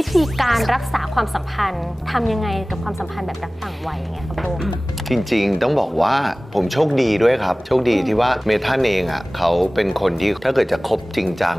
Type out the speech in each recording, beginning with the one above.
วิธีการรักษาความสัมพันธ์ทำยังไงกับความสัมพันธ์แบบรักต่างวัยอย่างเงี้ยครับโดมจริงๆ ต้องบอกว่าผมโชคดีด้วยครับ โชคดีที่ว่าเมทันเองอะเขาเป็นคนที่ถ้าเกิดจะคบจริงจัง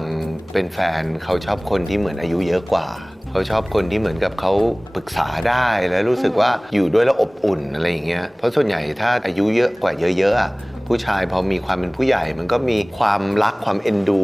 เป็นแฟนเขาชอบคนที่เหมือนอายุเยอะกว่า เขาชอบคนที่เหมือนกับเขาปรึกษาได้แล้วรู้สึกว่าอยู่ด้วยแล้วอบอุ่นอะไรอย่างเงี้ยเพราะส่วนใหญ่ถ้าอายุเยอะกว่าเยอะๆอะ ผู้ชายพอมีความเป็นผู้ใหญ่ มันก็มีความรักความเอ็นดู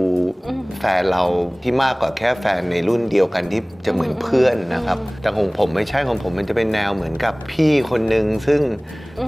แฟนเราที่มากกว่าแค่แฟนในรุ่นเดียวกันที่จะเหมือนเพื่อนนะครับ แต่ของผมไม่ใช่ของผมมันจะเป็นแนวเหมือนกับพี่คนหนึ่งซึ่ง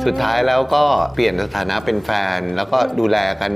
สุดท้ายแล้วก็เปลี่ยนสถานะเป็นแฟน แล้วก็ดูแลกัน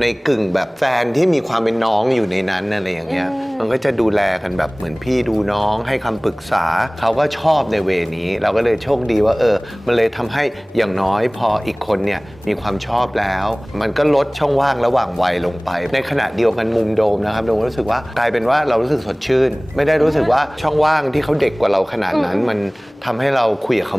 ในกึ่งแบบแฟนที่มีความเป็นน้องอยู่ในนั้นอะไรอย่างเงี้ย มันก็จะดูแลกันแบบเหมือนพี่ดูน้องให้คำปรึกษา เขาก็ชอบในเวนี้ เราก็เลยโชคดีว่าเออ มันเลยทำให้อย่างน้อยพออีกคนเนี่ยมีความชอบแล้ว มันก็ลดช่องว่างระหว่างวัยลงไป ในขณะเดียวกันมุมโดมนะครับโดมรู้สึกว่ากลายเป็นว่าเรารู้สึกสดชื่น ไม่ได้รู้สึกว่าช่องว่างที่เขาเด็กกว่าเราขนาดนั้น มันทำให้เราคุยกับเขา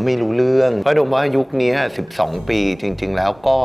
ไม่รู้เรื่องก็โดมว่ายุคนี้12 ปีจริง ๆ แล้วก็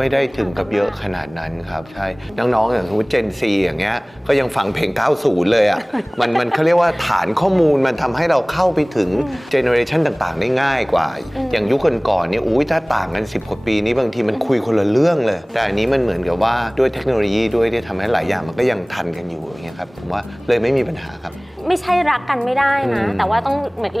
ไม่ได้ถึงกับเยอะขนาดนั้นครับใช่น้องๆอย่างสมมติเจนซีอย่างเงี้ยก็ยังฟังเพลง 90 เลยอะ มันมันเขาเรียกว่าฐานข้อมูลมันทำให้เราเข้าไปถึงเจเนอเรชันต่างๆ ได้ง่ายกว่า อย่างยุคก่อนๆเนี่ยอุ้ยถ้าต่างกัน 10 กว่าปีนี้บางทีมันคุยคนละเรื่องเลย แต่อันนี้มันเหมือนกับว่าด้วยเทคโนโลยีด้วยที่ทำให้หลายอย่างมันก็ยังทันกันอยู่อย่างเงี้ยครับผมว่าเลยไม่มีปัญหาครับ ไม่ใช่รักกันไม่ได้นะอืมแต่ว่าต้องเหมือนเ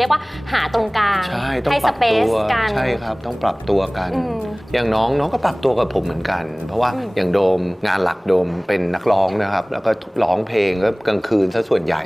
รียกว่าหาตรงกลางใช่ต้องให้ปสรับเปซตัวกันใช่ครับต้องปรับตัวกันอืมอย่างน้องน้องก็ปรับตัวกับผมเหมือนกัน เพราะว่าอย่างโดมงานหลักโดมเป็นนักร้องนะครับ แล้วก็ร้องเพลงก็กลางคืนซะส่วนใหญ่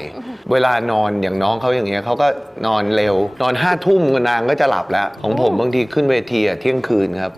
เวลานอนอย่างน้องเขาอย่างเงี้ยเขาก็นอนเร็วนอนห้าทุ่มนางก็จะหลับแล้ว ของผมบางทีขึ้นเวทีอะเที่ยงคืนครับ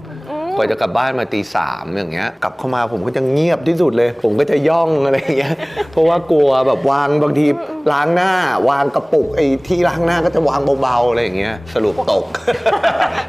กว่าจะกลับบ้านมาตีสามอย่างเงี้ยกลับเข้ามาผมก็จะเงียบที่สุดเลย ผมก็จะย่องอะไรอย่างเงี้ยเพราะว่ากลัวแบบวางบางทีล้างหน้า วางกระปุกไอ้ที่ล้างหน้าก็จะวางเบาๆอะไรอย่างเงี้ยสรุปตก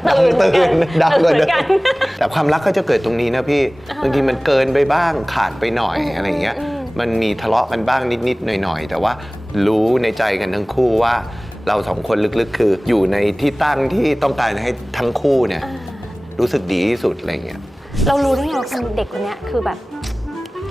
ดังตื่ตื่นนเหมือนกันดังกว่าตื่นเหมืเดิอนกันมแต่ความรักก็จะเกิดตรงนี้นะพี่บางทีมันเกินไปบ้างขาดไปหน่อยอะไรอย่างเงี้ยมันมีทะเลาะกันบ้างนิดๆหน่อยๆ แต่ว่ารู้ในใจกันทั้งคู่ว่าเราสองคนลึกๆ คืออยู่ในที่ตั้งที่ต้องการให้ทั้งคู่เนี่ย รู้สึกดีที่สุดอะไรอย่างเงี้ย เรารู้ได้ไงว่าคนเด็กคนเนี้ยคือแบบ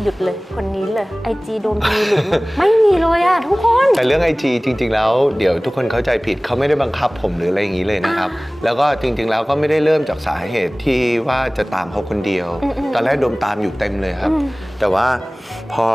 หยุดเลยคนนี้เลยไอจีโดมจะมีหลุม ไม่มีเลยอะทุกคน แต่เรื่อง IG จริง ๆ แล้วเดี๋ยวทุกคนเข้าใจผิดเขาไม่ได้บังคับผมหรืออะไรอย่างนี้เลยนะครับ แล้วก็จริง ๆ แล้วก็ไม่ได้เริ่มจากสาเหตุที่ว่าจะตามเขาคนเดียวตอนแรกโดมตามอยู่เต็มเลยครับแต่ว่าพอ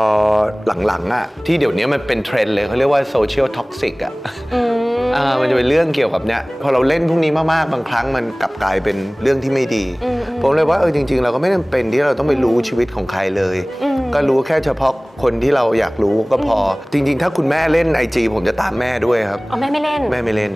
หลังๆอะที่เดี๋ยวนี้มันเป็นเทรนด์เลยเขาเรียกว่าโซเชียลท็อกซิกอะ อืม อ่ามันจะเป็นเรื่องเกี่ยวกับเนี้ยพอเราเล่นพวกนี้มากๆบางครั้งมันกลับกลายเป็นเรื่องที่ไม่ดีอืมอืมผมเลยว่าเออจริง ๆ เราก็ไม่จำเป็นที่เราต้องไปรู้ชีวิตของใครเลยอืมก็รู้แค่เฉพาะคนที่เราอยากรู้ก็พออจริง ๆ ถ้าคุณแม่เล่นไอจีผมจะตามแม่ด้วยครับ อ๋อแม่ไม่เล่น แม่ไม่เล่น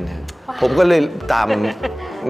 ผมก็เลยตาม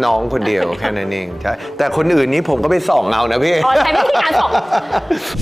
น้องคนเดียวแค่นั้นเองใช่แต่คนอื่นนี้ผมก็ไปส่องเอานะพี่ อ๋อใช้วิธีการส่ง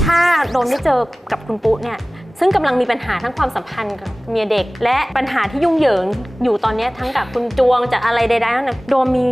ถ้าโดนได้เจอกับคุณปุ๊เนี่ย ซึ่งกำลังมีปัญหาทั้งความสัมพันธ์กับเมียเด็ก และปัญหาที่ยุ่งเหยิงอยู่ตอนเนี้ยทั้งกับคุณจวงจากอะไรใดๆนั่นนะโดมมี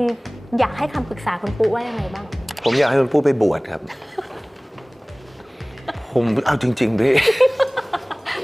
อยากให้คำปรึกษาคุณปุ๊ว่ายังไงบ้าง ผมอยากให้มันพูดไปบวชครับ ผมเอาจริงๆพี่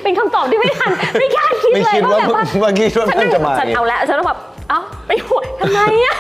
เป็นคำตอบที่ไม่ทันไม่คาดคิดไม่เลยคิดว่าแบบเมื่อกี้ว่ามันจะมาฉันเอาแล้วฉันต้องแบบเอ้าไปหวยทำไมอะ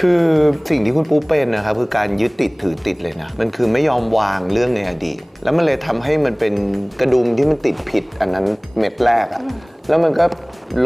คือสิ่งที่คุณปุ๊เป็นนะครับคือการยึดติดถือติดเลยนะ มันคือไม่ยอมวางเรื่องในอดีต แล้วมันเลยทำให้มันเป็นกระดุมที่มันติดผิดอันนั้นเม็ดแรกอะแล้วมันก็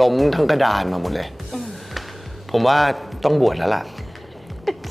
ล้มทั้งกระดานมาหมดเลย ผมว่าต้องบวชแล้วล่ะ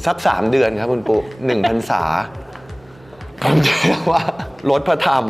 สักสามเดือนครับคุณปุ๊หนึ่งพรรษาผมเชื่อว่าลดพระธรรม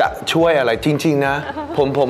จะช่วยอะไรจริง ๆ นะ ผมผม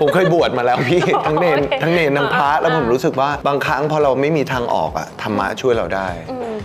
ผมเคยบวชมาแล้วพี่ ทั้งเนนโอเคทั้งเนนทั้งพระแล้วผมอ่ารู้สึกว่าบางครั้งพอเราไม่มีทางออกอะธรรมะช่วยเราได้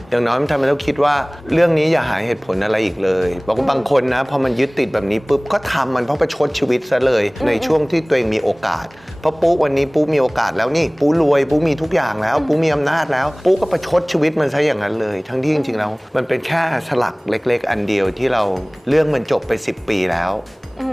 อย่างน้อยมันทำให้เราคิดว่าเรื่องนี้อย่าหาเหตุผลอะไรอีกเลยบอกว่าบางคนนะพอมันยึดติดแบบนี้ปุ๊บก็ทำมันเพราะประชดชีวิตซะเลยในช่วงที่ตัวเองมีโอกาสเพราะปุ๊วันนี้ปุ๊มีโอกาสแล้วนี่ปุ๊รวยปุ๊มีทุกอย่างแล้ว ปุ๊มีอำนาจแล้ว ปุ๊ก็ประชดชีวิตมันซะอย่างนั้นเลย ทั้งที่จริงๆแล้วมันเป็นแค่สลักเล็ก ๆ อันเดียวที่เราเรื่องมันจบไป 10 ปีแล้ว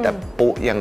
แต่ปุ๊ยัง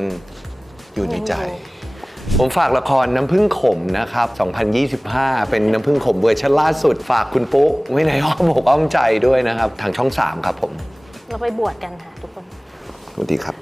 อยู่ในใจ ผมฝากละครน้ำพึ่งขมนะครับ 2025 เป็นน้ำพึ่งขมเวอร์ชันล่าสุด ฝากคุณปุ๊ไว้ในอ้อมอกอ้อมใจด้วยนะครับ ทางช่อง 3 ครับผม เราไปบวชกันค่ะทุกคน สวัสดีครับ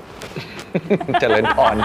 เจริญพร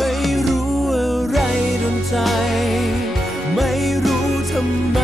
ไม่รู้อะไรโดนใจ ไม่รู้ทำไม